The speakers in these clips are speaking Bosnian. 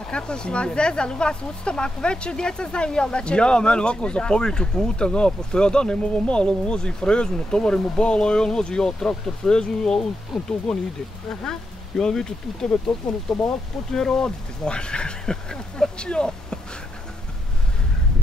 A kako su vas zezali u vas u stomaku, već djeca znaju jel da će... Ja, meni ovako za poviću puta, zna, pošto ja danem ovo malo, on vozi frezu, natovarim mu bala i on vozi ja traktor frezu i on, on to goni ide. Aha. I on viče, tu tebe tosman u stomaku, počne raditi, znaš. Znači ja.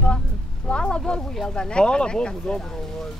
Pa, hvala Bogu, jel da neka, Hvala neka Bogu, dobro. Ovaj.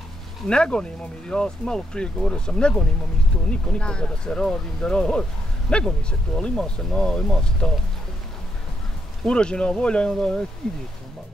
Ne gonimo mi, ja malo prije govorio sam, ne gonimo mi to, niko nikoga Da, da. se radim, da radim. Ne goni se to, ali ima se, no, ima se ta urođena volja i onda ide to malo.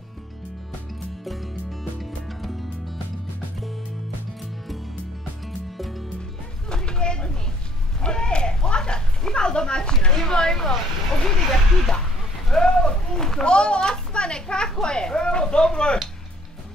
Ima li domaćina? Ima, ima. O, vidi ga kuda. Evo, tu se, O, Osmane, kako je? evo, dobro je.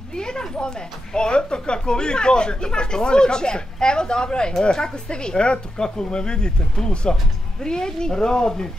Vrijedan bome. Pa eto kako vi Imate, kažete, imate kako slučaj. se... Evo, dobro je. E. Kako ste vi? Eto, kako me vidite tu sa Vrijedni. radim.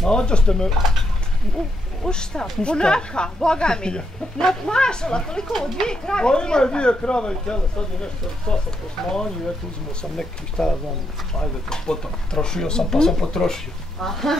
Nađa ste me, U, u šta? U šta? Ponaka, boga mi. Ja. Na, mašala, koliko u dvije krave pa imaju mlijeka. dvije krave i tele, sad je nešto, sad sam posmanjio, eto uzimao sam neki, šta ja znam, ajde to potom, trošio sam pa sam potrošio. Aha.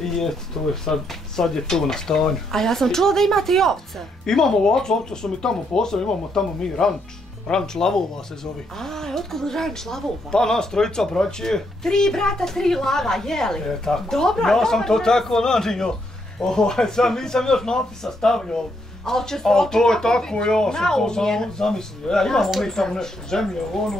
I eto, to je sad, sad je to na stanju. A ja sam čula da imate i ovce. Imamo ovce, ovce su mi tamo posebno, imamo tamo mi ranč, ranč lavova se zove. A, otkud ranč lavova? Pa nas trojica braće, Tri brata, tri lava, jeli? e tako. Dobro, ja sam to naziv. tako nanio. Ovaj, sam nisam još napisa stavio, A hoće se Ali to je tako ja sam to samo zamislio. Ja, imamo mi tamo nešto zemlje, ono,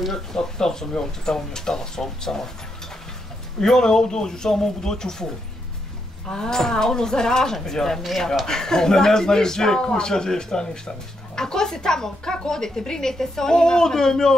i eto, tako, tamo sam ja tamo mi je stala s. I one ovdje dođu, samo mogu doći u furu. A, ono zaražan Ja, spremni, ja. One ne Znači, znaju gdje je kuća, gdje je šta, ništa, ništa. A ko se tamo, kako odete, brinete se o njima? Odem ja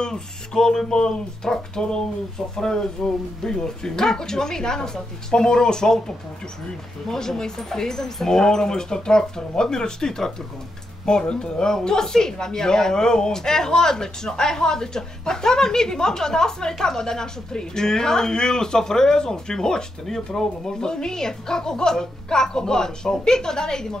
s kolima, s traktorom, sa frezom, bilo čim. Kako niti ćemo mi danas otići? Pa moramo s autoput, još fino. Možemo i sa frezom i sa Moramo i traktorom. sa traktorom. Admira, će ti traktor goniti? Morate, evo. To sin vam je, Ja, evo on. E, odlično, e, odlično. Pa taman mi bi mogli da osmane tamo da našu priču, I, ha? ili sa frezom, čim hoćete, nije problem, možda... No nije, kako god, kako god. Bitno da ne idemo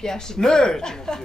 pješice. Nećemo ti.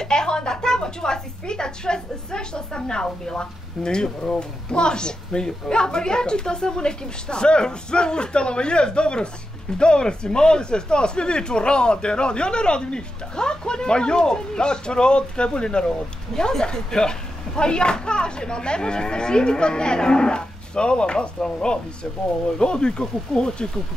E, onda tamo ću vas ispitat sve, sve što sam naumila. Nije problem. Može. Nije problem. Ja, pa vječito sam u nekim štalama. Sve, sve uštalama, jes, dobro si. Dobro si, mali se šta, svi viču rade, rade, ja ne radim ništa. Kako ne Ma radite jo, ništa? da ću radit, kaj bolje ne radit. Jel da? Ja. Pa ja kažem, ali ne može se živit od nerada. Stala na stranu, radi se, boloj, radi kako ko hoće, kako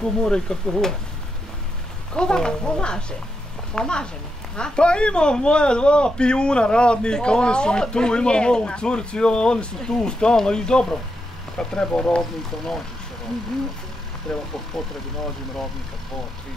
ko mora i kako hoće. Ko vama pomaže? Pomaže mi, ha? Pa imam moja dva pijuna radnika, oni su mi tu, imam ovu curci, o, oni su tu stalno i dobro. Kad treba radnika, nađi se radnika. Treba po potrebi nađem radnika, dva, tri.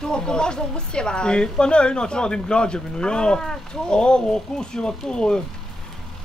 To ako možda usjeva. I, pa ne, inače radim građevinu, ja. A, to. Ovo, kusjeva, to je...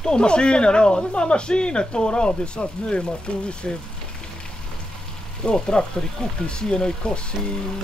To To mašine rade, ma mašine to rade, sad nema tu više... To traktori kupi, sijeno i kosi,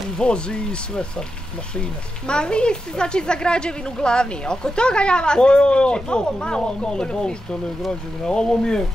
i vozi i sve sad, mašine. Ma vi ste znači za građevinu glavni. Oko toga ja vas Pa to Ovo malo malo, oko malo poljoprivrede. bauštele građevina, ovo mi je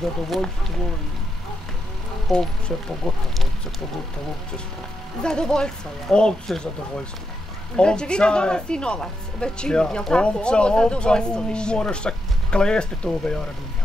zadovoljstvo i ovce pogotovo, ovce pogotovo, ovce su. Zadovoljstvo je. Ovce zadovoljstvo. Građevina Ovca je- donosi novac, većinu, Ja, jel tako? ovca, Ovo ovca, zadovoljstvo više. moraš se klesti toga, ja razumijem.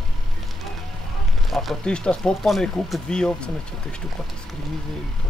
Ako ti šta spopane kupi dvije ovce, neće te štukati s krize i to.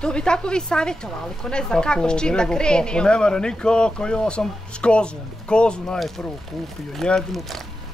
To bi tako vi savjetovali, ko ne zna kako, s čim da krene. Kako ne vara nikako, ja sam s kozom. Kozu najprvo kupio jednu,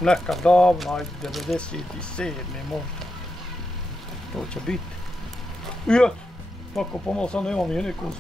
nekad davno, ajde, 97. možda. To će biti. I eto, tako pomalo sam nemam jedne koze.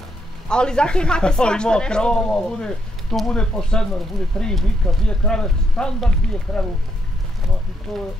Ali zato imate svašta Ima nešto krava, drugo. bude, tu bude po sedmar, bude tri bika, dvije krave, standard dvije krave. To je.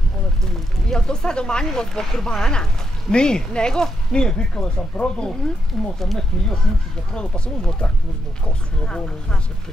Jel to sad umanjilo zbog kurbana? Nije, Nego? nije bikove sam prodao, Mhm. imao sam neki još juči za prodao, pa sam uzmao tako, uzmao kosu, ovo, ono, aha. uzmao se neki.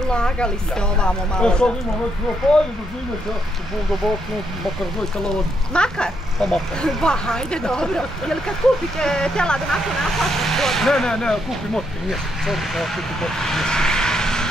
Ulagali ste ovamo malo. Ja sad da- imam već dva, pa ajde da živjeti, ja ću bol do bok, makar dvojka lodi, Makar? pa makar. Ba, hajde, dobro. Jel kad kupite telad onako naplatu zgodno? Ne, ne, ne, kupi motke mjesec, sad ja kupi motke mjesec.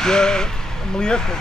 Je mlijeko,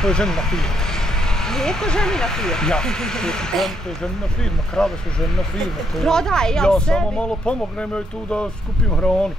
to je ženina firma. Lijeko ženina firma. Ja, to je žen- to je ženina firma, krave su ženina firma. to je- Prodaje, jel, Ja sebi? samo malo pomognem joj tu da skupim hranu.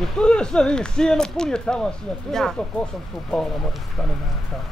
I tu je sve, vidi, sijeno pun je tamo sijeno, tu je nešto kosom tu pala, može stane na tamo.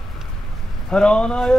Hrana je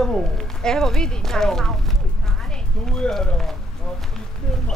Evo vidi, ja Evo. hrane. tu je hrana, znači firma.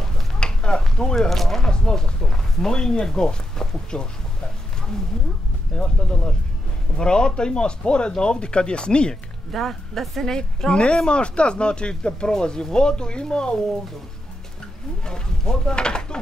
E, tu je hrana, smo za sto. Mlin je gost u čošku. E. E, ja šta da lažeš? Vrata ima sporedno ovdje kad je snijeg. Da, da se ne prolazi. Nema šta znači da prolazi vodu, ima ovdje. Znači, voda je tu.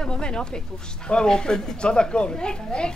Evo mene opet ušta. Evo opet, sada kažem.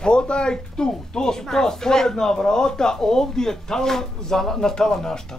Voda je tu, to su ta sporedna vrata, ovdje je tavan za, na tavan naštav.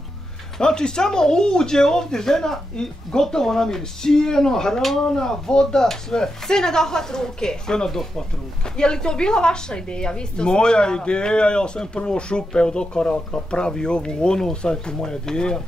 Znači, samo uđe ovdje žena i gotovo namiri. Sijeno, hrana, voda, sve. Sve na dohvat ruke. Sve na dohvat ruke. Je li to bila vaša ideja? Vi ste Moja ideja, ja sam prvo šupe od okaraka, pravi ovu, onu, sad je to moja ideja.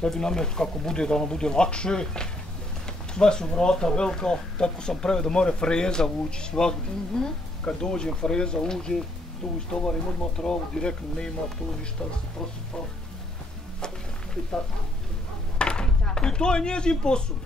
Sebi namet kako bude, da ono bude lakše. Sve su vrata velika, tako sam preve da more freza ući svakdje. Mhm. Kad dođem, freza uđe, tu istovarim odmah travu, direktno nema tu ništa da se prosipa. I tako. To je njezin posao.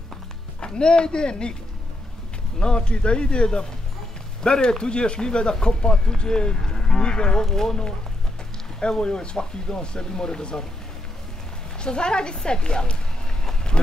Ne ide nigdje. Znači da ide da bere tuđe šljive, da kopa tuđe njive, ovo ono. Evo joj svaki dan sebi more da zaradi. Što zaradi sebi, jel?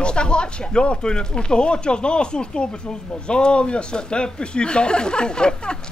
Ja šta to- hoće. Ja to i ne, u što hoće, zna se što obično uzma. Zavije se, tepis i tako tu.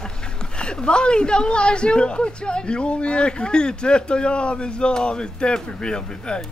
Voli da ulaže u kuću. I uvijek viče, eto ja bi zavi, tepi bil bi, ej.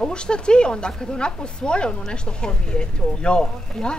A u šta ti onda, kad onako svoje ono nešto hobije to? Ja, Ja?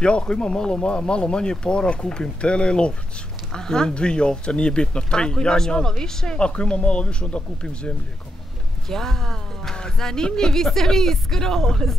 ja ako imam malo, ma, malo manje para, kupim tele i lovcu. Aha. Ili dvije ovce, nije bitno, tri Ako imaš janja. malo više? Ako imam malo više, onda kupim zemlje. kako. Ja, zanimljivi ste mi skroz.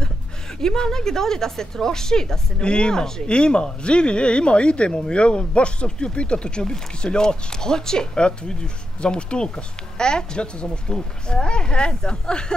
Ima li negdje da ode da se troši, da se ne Ima, ulaži? ima, živi, e, ima, idemo mi, evo, baš sam htio pitati, to će biti kiseljaci. Hoće. Eto, vidiš, za muštulka su, Eto. djeca za muštulka su. E, eto.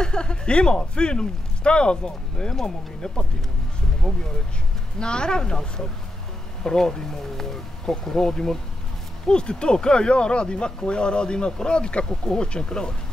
Ima, fin, šta ja znam, nemamo mi, ne patimo mi se, ne mogu ja reći. Naravno. Sad radimo, ovaj, kako radimo, pusti to, kaj ja radim, ako ja radim, ako radi kako ko hoće, radi.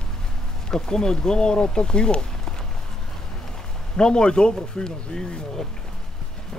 Kako kome odgovara, tako i radi. Nama je dobro, fino živimo, eto.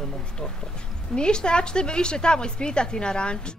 Nemam šta tačno. Ništa, ja ću tebe više tamo ispitati na ranču.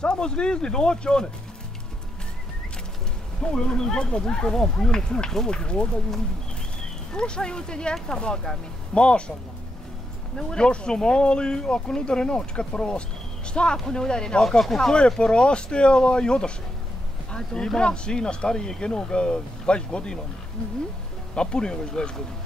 Samo zvizdi, doći one. Tu je ono zagrad, vidite vam, i one tu provozi voda i vidi. Slušaju te djeca, boga mi. Ureklo Još su mali, ako ne udare na oči, kad poroste. Šta ako ne udari na A oči? kako Kao- koje poraste, ovaj, i odoše. Pa dobro. Imam sina starijeg jednog 20 godina. Mhm. Napunio već 20 godina.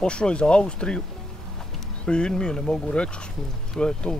Pošao je za Austriju. Fin mi je, ne mogu reći, što sve je to.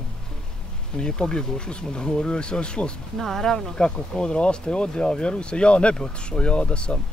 Nije pobjegao, šli smo dogovorio i sve šlo smo. Naravno. Kako ko odraste, ode, a vjeruj se, ja ne bi otišao, ja da sam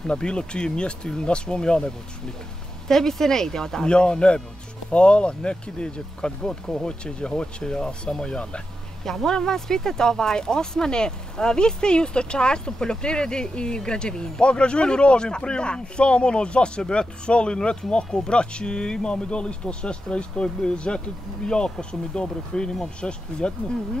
na bilo čijem mjestu ili na svom, ja ne bi otišao nikad. Tebi se ne ide odavde. Ja ne bi otišao. Hvala, nek ide kad god ko hoće, gdje hoće, ja samo ja ne. Ja moram vas pitati, ovaj, Osmane, a, vi ste i u stočarstvu, poljoprivredi i građevini. Pa građevinu šta- prije, samo ono za sebe, eto, solidno, eto, mako braći, imam i dole isto sestra, isto je zet, jako su mi dobri, fini, imam sestru jednu Mhm.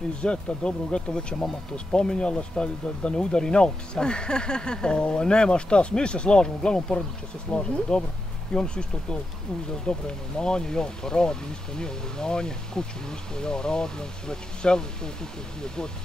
i zeta dobrog, eto, već je mama to spominjala, šta, da, da ne udari na sam. Ovo, nema šta, mi se slažemo, uglavnom porodiče se slažemo, Mhm. dobro. I oni su isto to uzeli dobro jedno imanje, ja to radim, isto nije ovo imanje, kuću mi isto ja radim, oni su već u selu, to tu to dvije godine.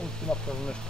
Oni su napravili nešto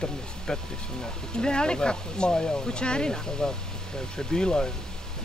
14, 15 ili nešto. kuća. Velika kuća. Ma ja, ona, Kućarina. Da, previše bila je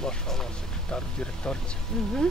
vaša ova sekretar, direktorica. Mhm.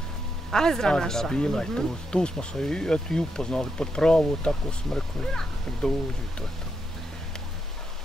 Azra naša. Azra bila i Mhm. tu, tu smo se eto, i upoznali pod pravu, tako smo rekli, nek dođu i to je to.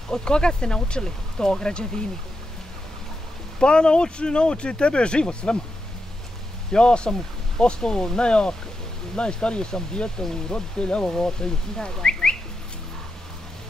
Od koga ste naučili to o građevini? Pa nauči, nauči tebe život svema. Ja sam ostao nejak, najstarije sam dijete u roditelja, evo ovako idu. Da, da, da.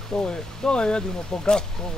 To je, to je jedino bogatstvo.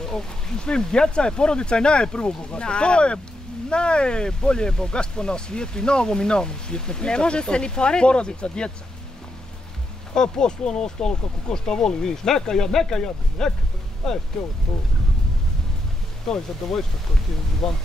Mislim, djeca je, porodica je najprvo bogatstvo. To je najbolje bogatstvo na svijetu i na ovom i na ovom svijetu. Ne pitate može to. se ni porediti. Porodica, djeca. A posle ono ostalo kako ko šta voli, vidiš. Neka jad, neka jad, neka. E, to, to. To je zadovoljstvo to ti životu.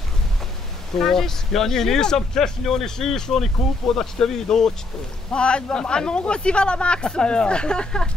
To ja, Kažeš, ja njih život- nisam češnio ni šišao ni kupo da ćete vi doći to. Pa, a mogu si vala maksu. A ja,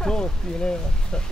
to ti nema.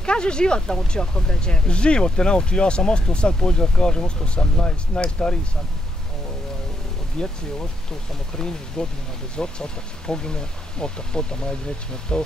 Kaže život naučio oko građevine. Život te nauči, ja sam ostao sad pođe da kažem, ostao sam naj, najstariji sam ovaj, od djece, ostao sam od 13 godina bez oca, otac je poginuo, otac potom, ajde nećemo to.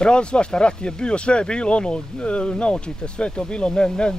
Rad svašta, rat je bio, sve je bilo ono, e, naučite, sve je to bilo, ne, ne,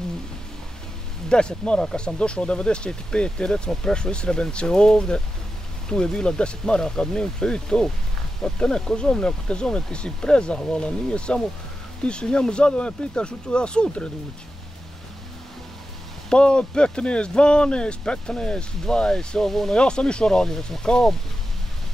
10 maraka sam došao 95. recimo prešao iz Srebrenice ovde, tu je bila 10 maraka dnevnica i to. Pa te neko zovne, ako te zovne ti si prezahvala, nije samo, ti si njemu zadovoljno pitaš, ću da sutra doći. Pa 15, 12, 15, 20, ovo ono, ja sam išao radio, recimo, kao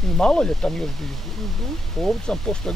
i maloljetan još bio. Mm -hmm. Ovdje sam posle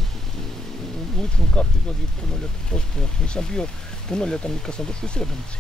ličnu kartu izvadi punoljetan, posle, nisam bio punoljetan kad sam došao iz Srebrenice.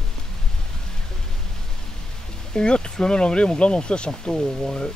I eto, s vremenom vrijeme, uglavnom sve sam to ovaj,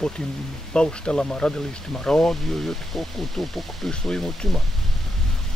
po tim bauštelama, radilištima radio i eto, koliko to pokupiš svojim očima.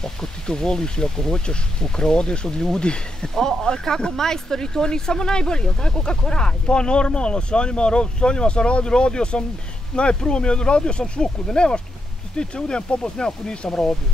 Ako ti to voliš i ako hoćeš, ukradeš od ljudi. o, o, kako majstori, to oni samo najbolji, tako kako radi? Pa normalno, sa njima, sa njima sam radio, radio sam, najprvo mi je, radio sam svuku, da nema što se tiče, udem po Bosni, nekako nisam radio.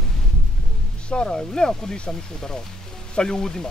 Sarajevo, nekako nisam išao da radim, sa ljudima,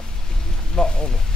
na, ono,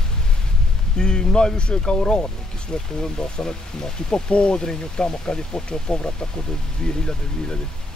i najviše kao rodnik i sve to, onda sam, znači, po podrinju tamo kad je počeo povratak od 2000,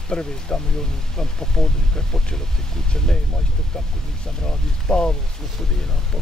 2001. tamo i ono, tam po podrinju kad je počelo te kuće, nema isto tako, nisam radio, spavao sve sudina po,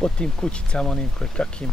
po tim kućicama, onim koje kakim,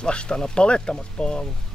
svašta, na paletama spavao.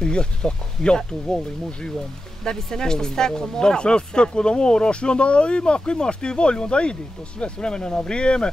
I eto tako, ja to volim, uživam. Da bi se nešto steklo, moralo se. Da bi se nešto steklo da moraš i onda ima, ako imaš ti volju, onda idi to sve s vremena na vrijeme.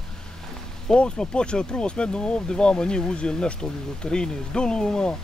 Ovdje smo počeli, prvo smo jednom ovdje vama njih uzeli nešto iz loterine iz Duluma.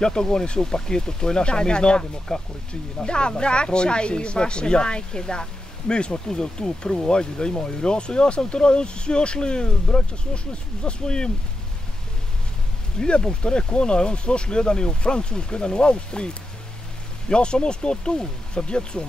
Ja to govorim sve u paketu, to je naša, da, mi da, znademo da. kako je čiji, naša, da, naša vraća trojice i, i vaše to, majke, da. Mi smo tu uzeli tu prvo, ajde da imaju rjosu. Ja sam to radio, su svi ošli, braća su ošli za svojim ljebom što rekao ona, on su došli jedan i u Francusku, jedan u Austriji. Ja sam ostao tu sa djecom.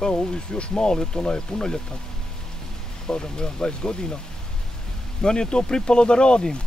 Evo, ovi su još mali, to ona je punoljetan. Padam ja 20 godina. Meni je to pripalo da radim.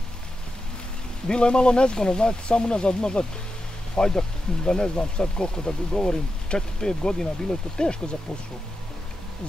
Bilo je malo nezgodno, znate, samo nazad, možda, hajde da ne znam sad koliko da govorim, 4-5 godina, bilo je to teško za posao,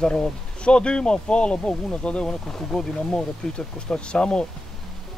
za roditi. Sad ima, hvala Bogu, unazad, evo nekoliko godina mora pričati ko šta će, samo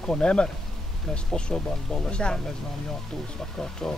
ko ne mere nesposoban, bolestan, ne znam ja tu svaka to,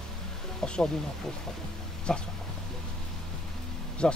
a sad ima posla. Za svako. Za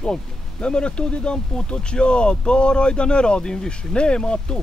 svako. Ne mere tu jedan put, oći ja, paraj da ne radim više. Nema tu.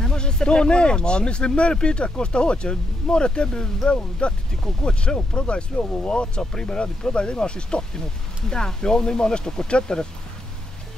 Ne može se to preko nema, noći. mislim, mene pita ko šta hoće. More tebi, evo, dati ti koliko hoćeš, evo, prodaj sve ovo ovaca, primjer radi, prodaj da imaš i stotinu. Da. I ovdje ima nešto ko četere.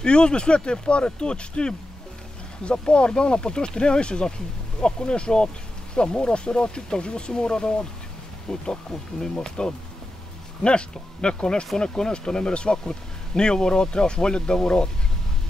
I uzmi sve te pare, to ćeš ti za par dana potrošiti, nema više, znači, ako neš rati, šta, mora se raditi, čitav život se mora raditi. To je tako, tu nema šta. Nešto, neko nešto, neko nešto, ne mere svako, nije ovo rad, trebaš voljeti da ovo radiš.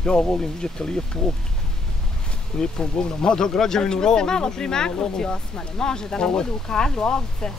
Ja volim vidjeti lijepo ovdje. Lijepo govno, mada građevinu radi. Hoćemo se malo primaknuti, Osmane, može da nam budu u kadru ovce.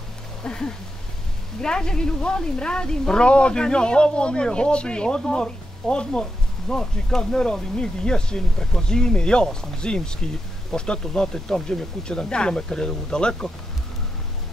građevinu volim, radim, volim, radim ja, ovo mi je hobi, odmor, odmor. Znači, kad ne radim nigdje jeseni preko zime, ja sam zimski, pošto eto, znate, tam gdje mi je kuća, jedan kilometar je daleko,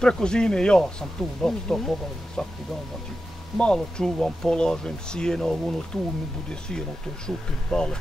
preko zime ja sam tu, da, mm -hmm. to pobavljam svaki dan, znači, malo čuvam, polažem sijena, ono, tu mi bude sijena, to je šupim, pale,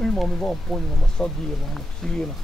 imam i vam po njima, sad je, ono, sijena,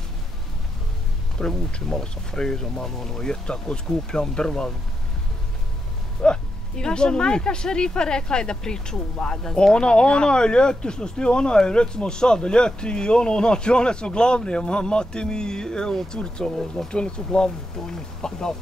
prevučem, malo sam frezom, malo, ono, je tako, skupljam drva, I vaša majka šerifa rekla je da pričuva, da zna. Ona, ona je ljeti, što sti, ona je recimo sad ljeti, ono, znači one su glavne, ma, mati mi, evo, curcovo, znači one su glavne, to mi, pa da,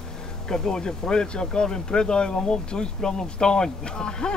kad dođe proljeće, ja kažem, predajem vam ovce u ispravnom stanju. Aha,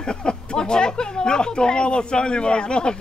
očekujemo ovako Ja to malo sa njima, znaš.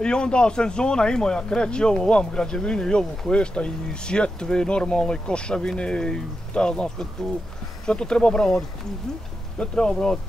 I onda sezona ima, ja kreći ovo vam građevine i ovo koješta, i sjetve, normalno, i košavine, i šta znam, sve tu, sve to treba obraditi. Mm -hmm. Ja treba brati,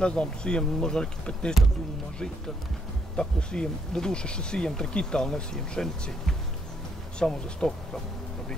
ne znam, sijem možda neki 15 duluma žita, tako sijem, do duše sijem trekita, ali ne sijem pšenice, samo za stoku, kako da bi.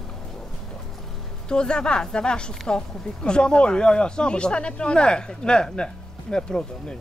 To za vas, za vašu stoku, bikove za moju, ja, ja, samo Ništa za... ne prodajete? Ne, ne, ne, ne prodam, ne. E,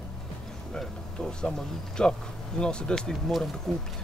to samo, čak, zna se desiti, moram da kupiti.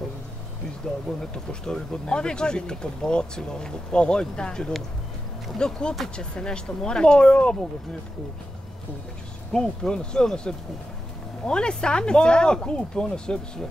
E, izda, godine to pošto ove godine ove već godine. žita podbacila, ali hajde, bit će dobro. Dokupit će se nešto, morat će Ma ja, Boga, nije kupi. Kupit će se. Kupe, ona sve ona sebi kupi. One same Ma ja, kupe ona sebi sve.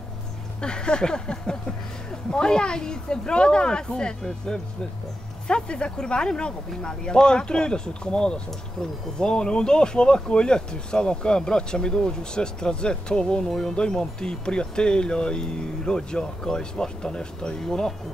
Ojanice, broda se. Kupe sebi sve, pa. sad ste za kurbane mnogo imali, jel Pa tako? 30 komada sam što prvo kurbane, onda došlo ovako ljeti, sad vam kajem, braća mi dođu, sestra, zet, to ono, i onda imam ti prijatelja i rođaka i svašta nešto i onako,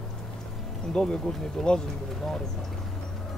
onda ove godine dolazim naravno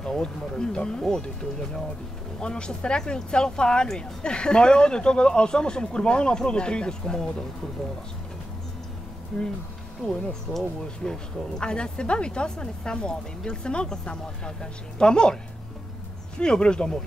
na odmore i tako, ode to ljanjadi. Ono što ste rekli u celofanu, jel? Ma ja ode toga, ali samo sam u prodao Da, da. 30 komada kurbana sam. I to je nešto, ovo je sve ostalo. A da se bavite Osmane samo ovim, bil se moglo samo od toga živjeti? Pa more. Smio bi reći da more.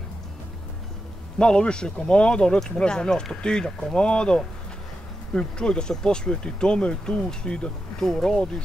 Malo više komada, recimo ne Da. znam ja stotinja komada. I čovjek da se posveti tome, tu si da to radiš,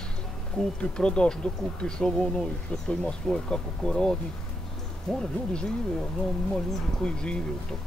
kupi, prodaš, dokupiš ovo ono i sve to ima svoje kako ko radi. More, ljudi žive, ono, ima ljudi koji žive od toga.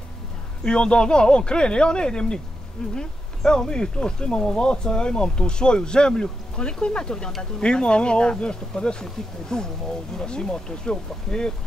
I onda, zna, on krene, ja ne idem nigdje. Mhm. Evo mi to što imamo ovaca, ja imam tu svoju zemlju, Koliko imate ovdje onda dunuma? Imam ovdje nešto 50 tikne dunuma ovdje, u nas ima to sve u paketu.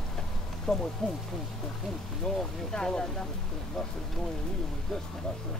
Samo je put, put, put, put i ovdje, Da, da, naše znoje, lijevo i desno naše.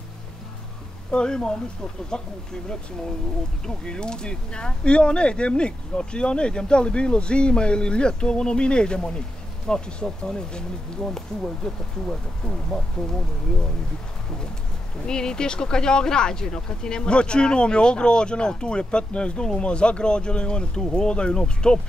E, imam isto što zakupim recimo od drugih ljudi. Da. I ja ne idem nigdje, znači ja ne idem, da li bilo zima ili ljeto, ono mi ne idemo nigdje. Znači sad ja ne idemo nigdje, oni čuvaju, djeca čuvaju, da tu, ma to ono ili ja, i biti čuvamo. Nije ni teško kad je ograđeno, kad ti ne moraš Većinom je ograđeno, tu je 15 duluma zagrađeno i oni tu hodaju non stop.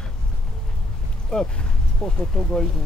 E, posle toga idu.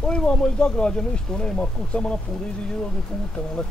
Pa imamo i zagrađeno isto, nema kut, samo na put izi ovdje putem, ali...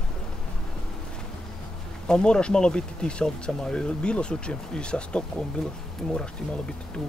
Ali moraš malo biti ti sa ovcama, jer bilo su čim i sa stokom, bilo i moraš ti malo biti tu,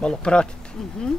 malo pratiti. Mhm.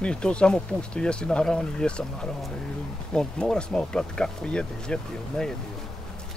Nije to samo pusti, jesi na hrani, jesam na hrani. On moraš malo pratiti kako jede, jede ili ne jede.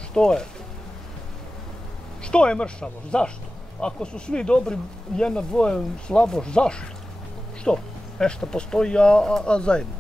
Što je? Što je mršavo? Zašto? Ako su svi dobri, jedna, dvoje slaboš, zašto? Što? Nešto postoji, a, a, a zajedno.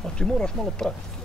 Znači moraš malo pratiti.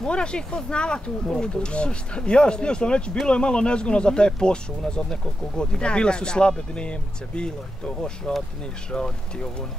Moraš ih poznavati u, u bi Ja se htio sam reći, bilo je malo nezgodno za taj posao unazad nekoliko godina. Da, Bile da, su da. slabe dnevnice, bilo je to, hoš raditi, niš raditi, ovo ono.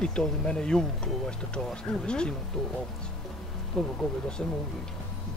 I to mene i uvuklo ovaj stočarstvo, mm Mhm. -hmm. većinom to ovce. Prvo gobe da sam uvijek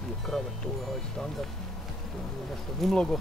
bio krave, to je ovaj standard, to je nešto nimlogo.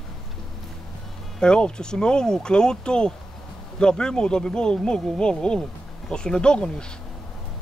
E, ovce su me uvukle u to, da bi imao, da bi mogu malo, ono, da se ne dogoniš.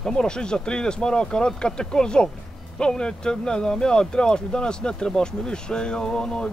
Da moraš ići za 30 maraka raditi kad te ko zovne. Zovne te, ne znam, ja, trebaš mi danas, ne trebaš mi više, i ono,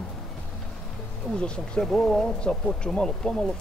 uzeo sam sebe ova ovca, počeo malo pomalo.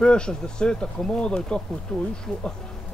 5-6 deseta komoda i tako je to išlo. Ah,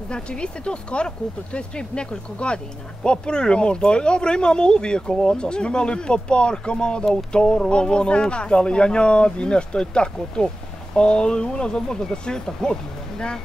Znači, vi ste to skoro kupili, to je prije nekoliko godina. Pa prije možda, dobro imamo uvijek ovaca, smo imali pa par komada u toru, Ovo ovo, ono, za vas, uštali, ono. janjadi, nešto i tako to. Ali unazad možda deseta godina, Da.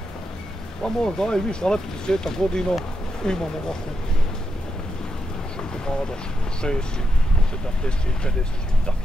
pa možda i više, ali eto deseta godina imamo ovako komada, 6, 70, 50, tako.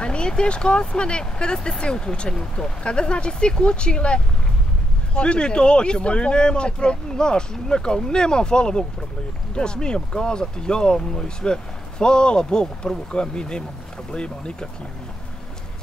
A nije teško Osmane kada ste svi uključeni u to? Kada znači svi kućile, Svi mi to hoćemo i nema, pro, znaš, neka, nemam, hvala Bogu, problema. To Da. smijem kazati javno i sve. Hvala Bogu, prvo kao mi nemamo problema nikakvih i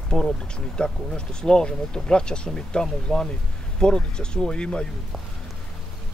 porodični i tako nešto slažemo. Eto, braća su mi tamo vani, porodice svoje imaju.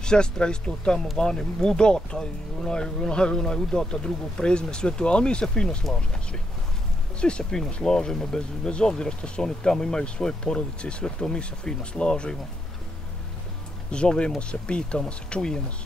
Sestra isto tamo vani, udata onaj, onaj, onaj udata drugo prezme, sve to, ali mi se fino slažemo svi. Svi se fino slažemo, bez, bez obzira što su oni tamo imaju svoje porodice i sve to, mi se fino slažemo zovemo se, pitamo se, čujemo se.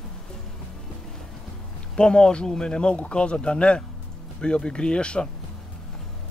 Pomažu me, ne mogu kazati da ne, bio bi griješan.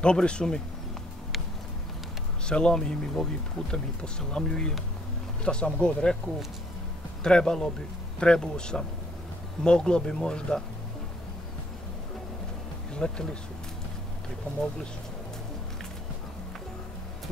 Dobri su mi. Selam im i ovim putem i poselamljujem. Šta sam god rekao, trebalo bi, trebao sam, moglo bi možda. Izleteli su, pripomogli su.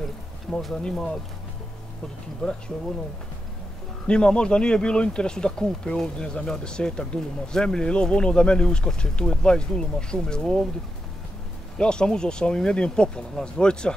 Jer možda nima od tih braća ono, njima možda nije bilo interesu da kupe ovdje, ne znam ja, desetak duluma zemlje ili ovo ono da meni uskoče, tu je 20 duluma šume ovdje. Ja sam uzao sam im jedin popola, nas dvojca.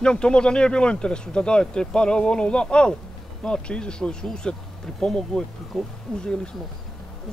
Njom to možda nije bilo interesu da daje te pare, ovo ono, da, ali, znači, izišao je sused, pripomogao je, priko, uzeli smo.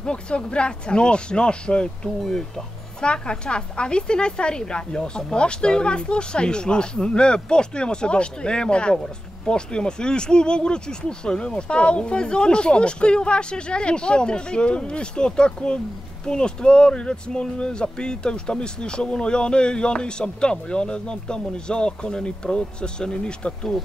Zbog svog brata više. naša je, tu je i tako. Svaka čast. A vi ste najstariji brat. Ja sam pa poštuju vas, slušaju i vas. Ne, poštujemo se Poštuju, dobro, nema da. govora. Poštujemo se i slu, mogu reći slušaju, nema šta. Pa u fazonu slušamo se. sluškuju vaše želje, Slušamo potrebe i se, tu. isto tako puno stvari, recimo me zapitaju šta misliš ovo ono, ja ne, ja nisam tamo, ja ne znam tamo ni zakone, ni procese, ni ništa tu.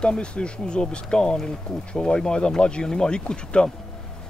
Šta misliš, uzeo bi stan ili kuću, ovaj ima jedan mlađi, on ima i kuću tamo.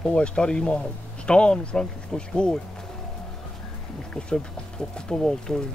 Ovaj stari ima stan u Francuskoj svoj. to se okupovalo, to je,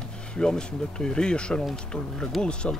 ja mislim da je to i riješeno, on to regulisali.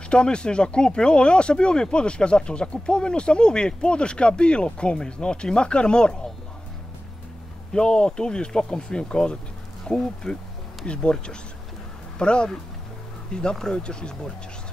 Šta misliš da kupi? O, ja sam bio uvijek podrška za to. Za kupovinu sam uvijek podrška bilo kome, znači, makar moralna. Ja to uvijek svakom smijem kazati. Kupi, izborit ćeš se. Pravi i napravit ćeš, izborit ćeš se.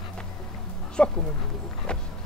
Svakome mogu kazati.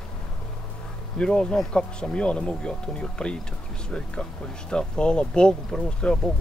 Jer ovo znam kako sam ja, ne mogu ja to ni pričati i sve kako i šta. Hvala Bogu, prvo ste ja Bogu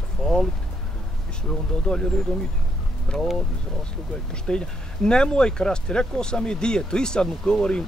zahvaliti. I sve onda dalje redom ide rad iz rasluga i poštenja. Nemoj krasti, rekao sam i dijetu, i sad mu govorim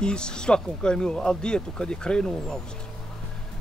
i svakom kao je mi ali dijetu kad je krenuo u Austriju.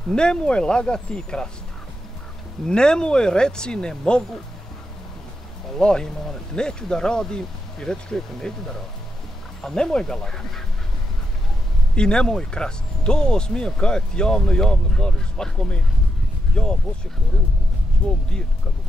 Nemoj lagati i krasti. Nemoj reci ne mogu. Allah imanet, neću da radim i reci čovjeku neću da radim. A nemoj ga lagati. I nemoj krasti. To smijem kajati javno, javno, kažem svakome. Ja posjeku ruku svom dijetu kad mu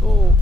To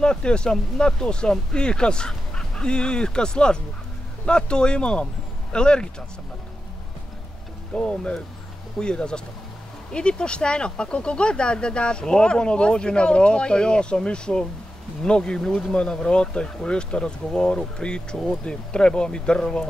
na te sam, na to sam i kad, i kad slažu, na to imam, alergičan sam na to. To me ujeda za stomak. Idi pošteno, pa koliko god da... da, da Slobodno dođi na vrata, ja sam išao mnogim ljudima na vrata i koji šta razgovaru, priču, odim, treba mi drva.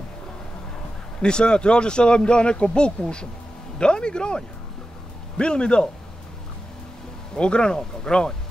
Nisam ja tražio sad da mi da neko buku šumu. Daj mi granje. Bil mi dao. Ogranaka, pa granje.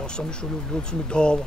Ja sam išao, ljudi, ljudi su mi dava,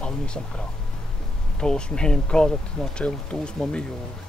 ali nisam krao. To smijem kazati, znači, evo, tu smo mi, ovdje.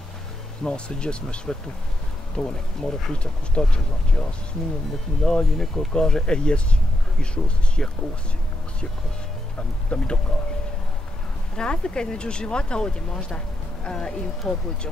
Zna se gdje smo sve tu. To ne, mora pitati ko šta će, znači, ja se smijem, nek mi dađe, neko kaže, e, jesi, išao si, sjekao si, sjekao si, da, da mi dokaže. Razlika između života ovdje možda uh, i u pobuđu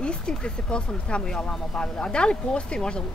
istim ste se poslom tamo i ovamo bavili. A da li postoji možda uh,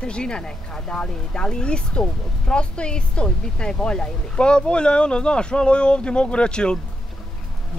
težina neka? Da li, da li isto? Prosto je isto, bitna je volja ili? Pa volja je ono, znaš, malo je ovdje mogu reći,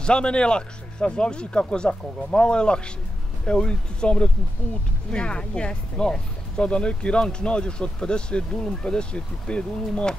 za mene je lakše. Sad mm -hmm. zavisi kako za koga, malo je lakše. Evo vidite sam recimo put, fino ja, put. Jeste, no, jeste. Sada neki ranč nađeš od 50 dulum, 55 duluma,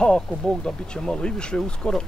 a ako Bog da bit će malo i više uskoro.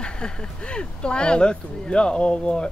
Planovi Ali eto, ja, ovaj,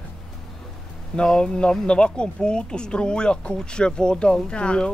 na, na, na ovakvom putu struja, kuće, voda, tu je,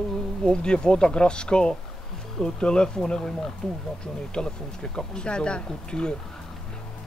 ovdje je voda graska, e, telefon, evo ima tu, znači one telefonske, kako se zove, kutije.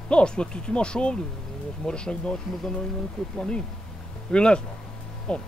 Znaš, što ti, ti imaš ovdje, moraš negdje naći možda na nekoj planini. Ili ne znam, ono,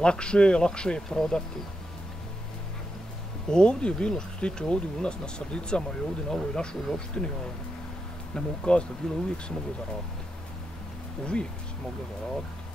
lakše je, lakše je prodati. Ovdje je bilo, što se tiče ovdje u nas na Srdicama i ovdje na ovoj našoj opštini, ne mogu kazati, bilo uvijek se moglo zaraditi. Uvijek se moglo zaraditi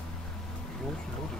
ljudi su ljudi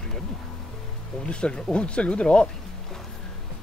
vrijedni. Ovdje se, ovdje se ljudi radi.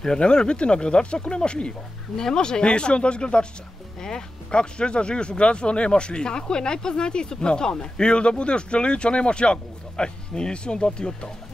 Jer ne možeš biti na gradačica ako nemaš ljiva. Ne može, jel da? Nisi on doći gradačica. E. Kako ćeš da živiš u gradačicu, nemaš ljiva. Tako je, najpoznatiji su po no. tome. Ili da budeš čelić, a nemaš jaguda. Ej, nisi on ti od toga.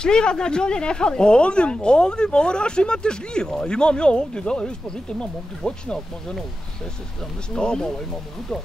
Šljiva znači ovdje ne fali. Ovdje, ovdje moraš imati šljiva. Imam ja ovdje, da, ispod žite imam ovdje voćnjak, možda jedno 60-70 stabala, mm -hmm. imam udar.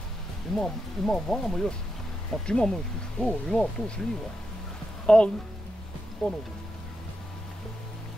Imam, imam vamo još Znači imamo to, imamo to šljiva. Ali, ono,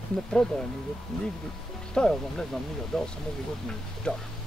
ne prodajem nigdje. Šta ja vam, ne znam, nije, dao sam ovih godinu džar.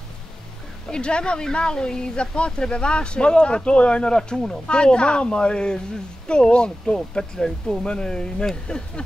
I džemovi malo i za potrebe vaše. Ma dobro, to ja i ne računam. Pa to da. mama je, to on, to petljaju, to mene i ne.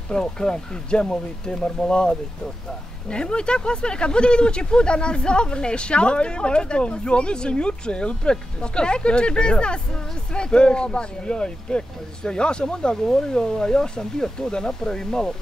Pravo krajem ti džemovi, te marmolade i to šta. Nemoj tako osmene, kad bude idući put da nas zovneš, ja ovdje hoću da to snimim. Ja mislim juče, ili prekriče. Pa prekriče bez nas sve to obavili. Ja i pekriče. Ja sam onda govorio, ja sam bio to da napravim malo,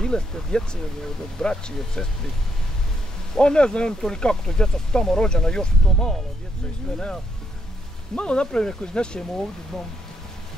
bile ste djece od braći od sestri. On ne znam to ni kako to djeca su tamo rođena, još to malo djeca i sve, nema. Malo napravim neko iznesemo ovdje, znam,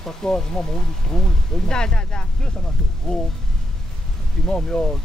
pa kažem, imamo ovdje struju. Da, da, da. Gdje sam na to ovdje? Imam ja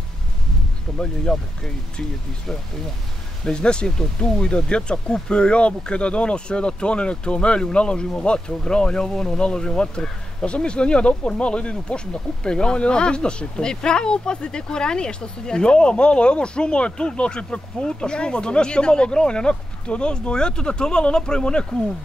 što melje jabuke i cijedi i sve to ima. Da iznesim to tu i da djeca kupe jabuke, da donose, da to one nek to melju, naložimo vatru, granje, ovo ono, naložimo vatru. Ja sam mislio da nije da upor malo ide u da kupe granje, da iznose to. Da i pravo uposlite kuranije što su djeca. Ja, malo, evo šuma je tu, znači preko puta šuma, doneste malo granja, nakupite od ozdu, eto da to malo napravimo neku,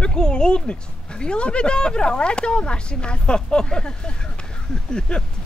neku ludnicu. Bilo bi dobro, eto mašina.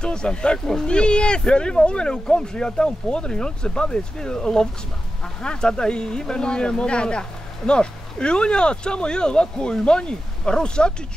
to sam tako. Nije Jer ima u mene u komši, ja tamo podrim, oni se bave svi lovcima. Aha. Sada i imenujemo, Da, ono, da. znaš, i on ja samo jedan ovako i manji, Rusačić,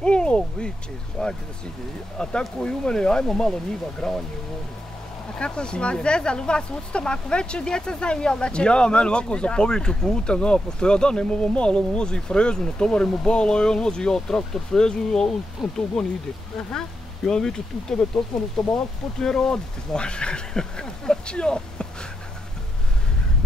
ulov, viče, svađe da si ide. A tako i u mene, ajmo malo njiva, granje, ono. A kako su vas zezali u vas u stomaku, već djeca znaju jel da će... Ja meni naučiti ovako za poviću puta, no, pošto ja danem ovo malo, on vozi frezu, natovarim u bala i on vozi ja traktor frezu i on, on to goni ide. Aha. I on viče, tu tebe Tosman u stomaku počne raditi, znaš. Znači ja,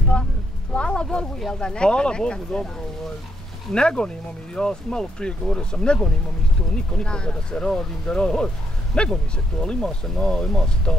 Pa, hvala Bogu, jel da neka, hvala neka Bogu, se dobro, ovaj. Ne gonimo mi, ja sam malo prije govorio sam, ne gonimo mi to, niko nikoga Da, da, se radim, da radim, hoj, ne goni se to, ali ima se, no, ima se ta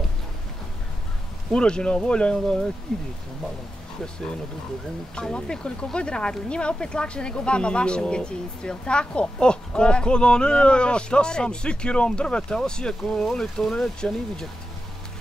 urađena volja i onda ide to malo, sve se jedno dugo vuče. Ali opet koliko god radili, njima je opet lakše nego vama, I, vašem o, djetinjstvu, jel tako? Oh, kako da ne, ne ja šta sam porediti. sikirom drveta osijeko, oni to neće ni vidjeti.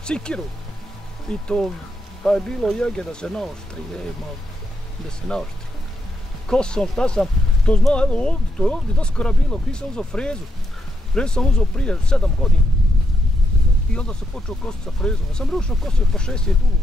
Sikiru. I to, pa je bilo jege da se naoštri, nema, da se naoštri ko sam, šta sam, to zna, evo ovdje, to je ovdje doskora bilo, prije sam uzao frezu. Frezu sam uzao prije sedam godina. I onda sam počeo kositi sa frezom. Ja sam ručno kosio po 60 dugo.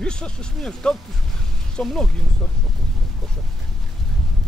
I sad se smijem staviti sa mnogim sa ručno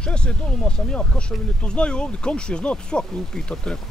Šest 60 doluma sam ja košavine, to znaju ovdje komšije, znate svako upitate neko.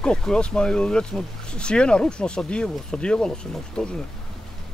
Koliko je osma, recimo, sjena ručno sadjevo, sadjevalo se na stožine.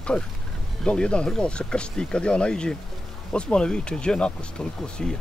Kaj, da li jedan hrval se krsti kad ja naiđem, Osmane viče, gdje nako se toliko sije.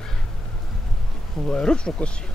Ovaj, ručno kosio.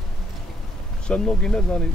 Sad mnogi ne zna ni,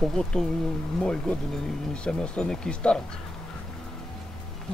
pogotovo u godine, ni- nisam ja sad neki starac.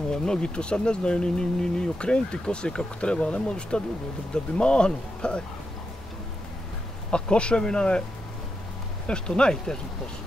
Ovaj, mnogi to sad ne znaju ni, ni, ni, ni okrenuti kose kako treba, ne može šta drugo, da, da bi manu. Pa, a koševina je nešto najteži posao.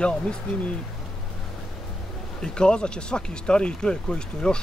Ja mislim i, i kazat će svaki stariji čovjek koji što još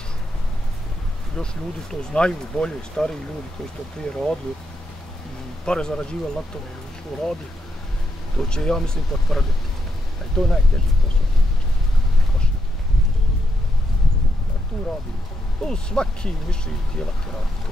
još ljudi to znaju bolje, stariji ljudi koji su to prije radili, mm, pare zarađivali na tome, što radi, to će, ja mislim, potvrditi. Da je to najteži posao. Košar. E, tu radi, tu svaki miši tijela će radi. To.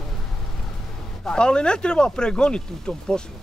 Ali ne treba pregoniti u tom poslu.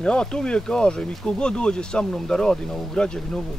Ja tu uvijek kažem, i kogod dođe sa mnom da radi na ovu građevinu, ovu,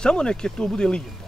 samo neke to bude lijepo.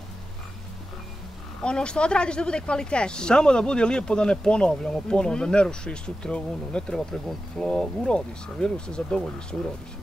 Ono što odradiš da bude kvalitetno. Samo da bude lijepo da ne ponavljamo ponovo, Mhm. da ne ruši sutra ono, ne treba pregoniti. Fla, uradi se, vjeruju se, zadovolji se, uradi se.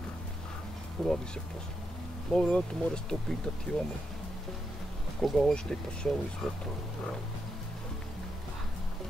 Uradi se posao. Dobro, eto, mora se to pitati ono, koga hoćete i po selu i sve to.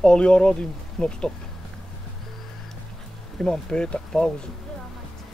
Ali ja radim non stop. Imam petak, pauzu,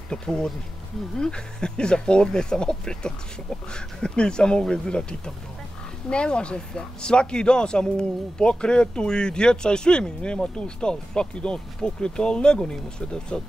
do podne. Mhm. I za podne sam opet otišao. Nisam mogu izdržati čitav dan. Ne može se. Svaki dan sam u pokretu i djeca i svi mi, nema tu šta, svaki dan smo u pokretu, ali ne gonimo se da sad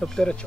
ne se.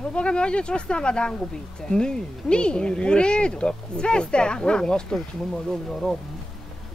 Evo Boga mi ovdje jutro s nama dan gubite. Nije, Nije, u redu. Tako, Sve ste, tako. aha. Evo nastavit ćemo, ima dobro, ja radim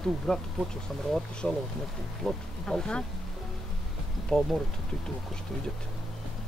tu, brate, počeo sam raditi, šalovat neku ploču, palcu, Aha. pa morate to i to, ako što idete.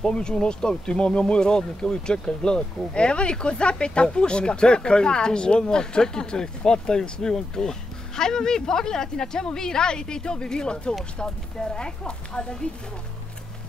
Pa mi ćemo nastaviti, imam ja moje radnike, ovi čekaju, gledaj kogo. Evo i ko zapeta E, puška, Oni kako čekaju kažu. tu, odmah čekite, hvataju svi on to. Hajmo mi pogledati na čemu vi radite i to bi bilo to što bi se reklo, a da vidimo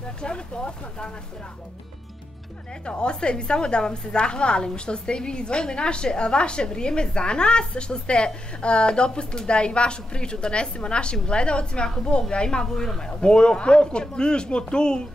na čemu to Osman danas radi. Eto, ostaje mi samo da vam se zahvalim što ste i vi izvojili naše, vaše vrijeme za nas, što ste a, dopustili da i vašu priču donesemo našim gledalcima, ako Bog da ima bujruma, jel? Moja kako, ćemo- mi smo tu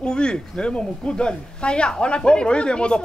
uvijek, nemamo kud dalje. Pa ja, ona prvi Dobro, idemo do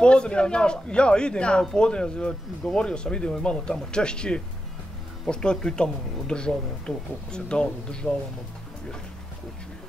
znaš, ali- ja idem Da. malo podneva, govorio sam, idemo i malo tamo češće, pošto eto i tamo održavamo to koliko se da, održavamo, jer.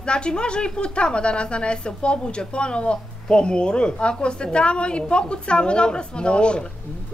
Znači može i put tamo da nas nanese u pobuđe ponovo, Pa more. Ako ste tamo i pokucamo, More, dobro smo more. došli.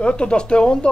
Eto da ste onda,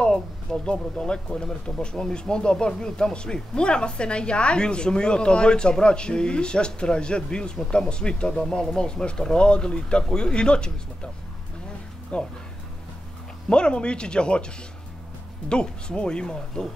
ali dobro, daleko je, ne to baš, on, mi smo onda baš bili tamo svi. Moramo se najaviti. Bili smo i ja, ta dvojica braće Mhm. i sestra i zet, bili smo tamo svi tada, malo, malo smo nešto radili i tako, i, i noćili smo tamo. No. Moramo mi ići gdje hoćeš. Duh svoj ima, duh.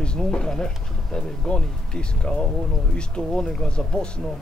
Iznutra nešto što tebe goni, tiska, ono, isto onoga za Bosnom.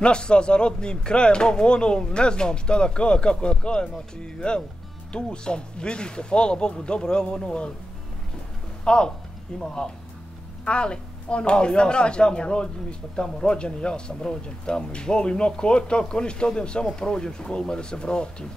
Naš sa za rodnim krajem, ovo ono, ne znam šta da kaje, kako da kaje, znači, evo, tu sam, vidite, hvala Bogu, dobro, evo ono, ali, ali, ima ali. Ali, Ono Ali ja sam rođen, tamo jel? rođen, mi smo tamo rođeni, ja sam rođen tamo i volim, no ko tako, ništa odem, samo prođem s kolima da se vratim.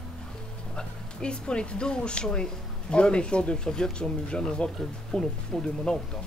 Ispuniti dušu i Vjerujem opet. se odem sa djecom i ženom ovako, puno odemo na udan.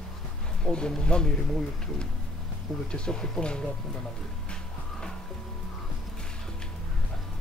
Odemo, namirimo ujutru, uvijek će se opet ponovno vratno da namirimo.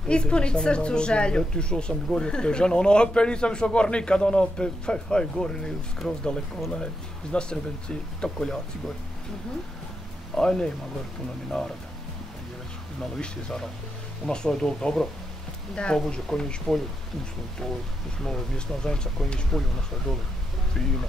Ispunit Odem samo srcu želju. Eto, išao sam gore od te žene, ono, opet nisam išao gore nikad, ono, opet, haj, haj, gore, skroz daleko, ona je iz Nasrebenci, tokoljaci gore. Mhm. Aj, nema gore puno ni naroda. Je već malo više zarado. U nas je dole dobro, Da. pobuđe Konjić polju, mislim, to je, mislim, ovo je mjesna zajednica Konjić polju, u nas je dole, fino.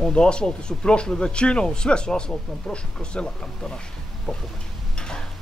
Onda asfalti su prošli većinom, sve su asfalt nam prošli kroz sela tam to naše, popogađe.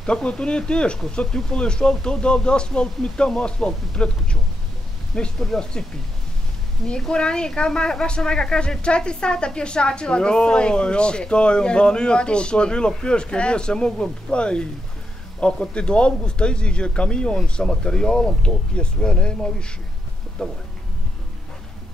Tako da to nije teško, sad ti upaleš auto, odavde asfalt, mi tamo asfalt mi pred kućom. Nisi prvi s cipijima. Niko ranije, kao ma, vaša majka kaže, četiri sata pješačila do svoje Jo, kuće. ja šta je, onda nije to, to je bilo pješke, E. nije se moglo, pa i ako ti do avgusta iziđe kamion sa materijalom, to ti je sve, nema više. Gotovo je.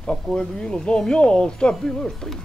Tako je bilo, znam ja, ali šta je bilo još prije?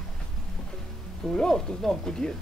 To ja što znam kod djete.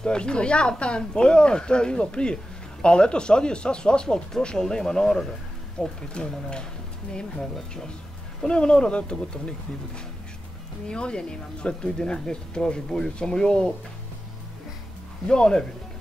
Šta je bilo? Što ja pamtim. Pa ja, šta je bilo prije? Ali eto sad je, sad su asfalt prošlo, ali nema naroda. Opet nema naroda, Nema. ne vraća se. Pa nema naroda, eto gotovo nik nije bude ništa. Ni ovdje nema mnogo. Sve tu ide nek nešto traži bolje, samo jo... Ja ne bi nikad.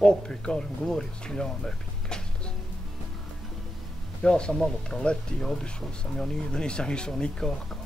Opet kažem, govorio sam, ja ne bi nikad. Ja sam malo proletio, obišao sam, ja nije, da nisam išao nikako.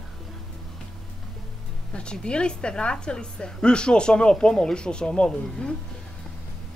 Znači, bili ste, vratili se. Išao sam ja pomalo, išao sam malo i...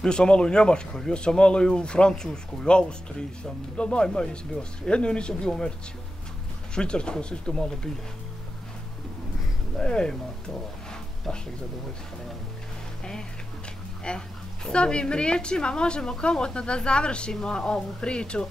Bio sam malo u Njemačkoj, bio sam malo i u Francuskoj, u Austriji sam, da maj, maj nisam bio u Austriji. Jedno nisam bio u Americi. Švicarskoj sam isto malo bio. Nema to, našeg zadovoljstva nema. E, e. S ovim riječima možemo komotno da završimo ovu priču.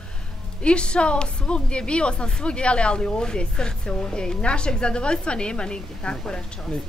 Išao svugdje, bio sam svugdje, ali, ali ovdje i srce ovdje i našeg zadovoljstva nema nigdje, tako reče on. Ni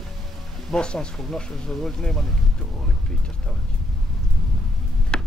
bosanskog našeg zadovoljstva nema nikak to, oni priča šta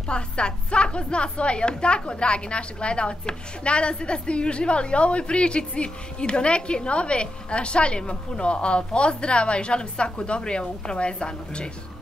Pa sad, svako zna svoje, je tako, dragi naši gledalci? Nadam se da ste vi uživali u ovoj pričici i do neke nove. Šaljem vam puno pozdrava i želim svako dobro, evo upravo je zanuči. Yes.